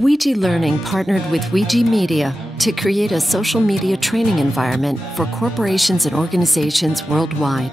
Ouija Learning partnered with Ouija Media to create a social media training environment for corporations and organizations worldwide.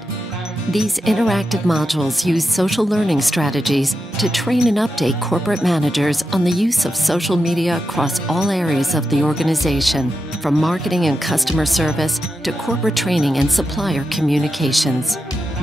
These interactive modules use social learning strategies to train and update corporate managers on the use of social media across all areas of the organization, from marketing and customer service to corporate training and supplier communications.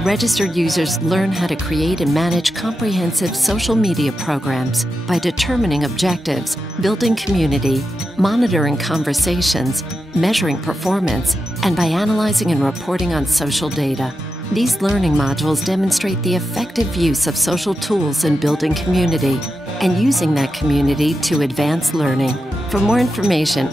Registered users learn how to create and manage comprehensive social media programs by determining objectives, building community, monitoring conversations, measuring performance, and by analyzing and reporting on social data. These learning modules demonstrate the effective use of social tools in building community and using that community to advance learning. For more information,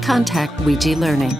contact Ouija Learning.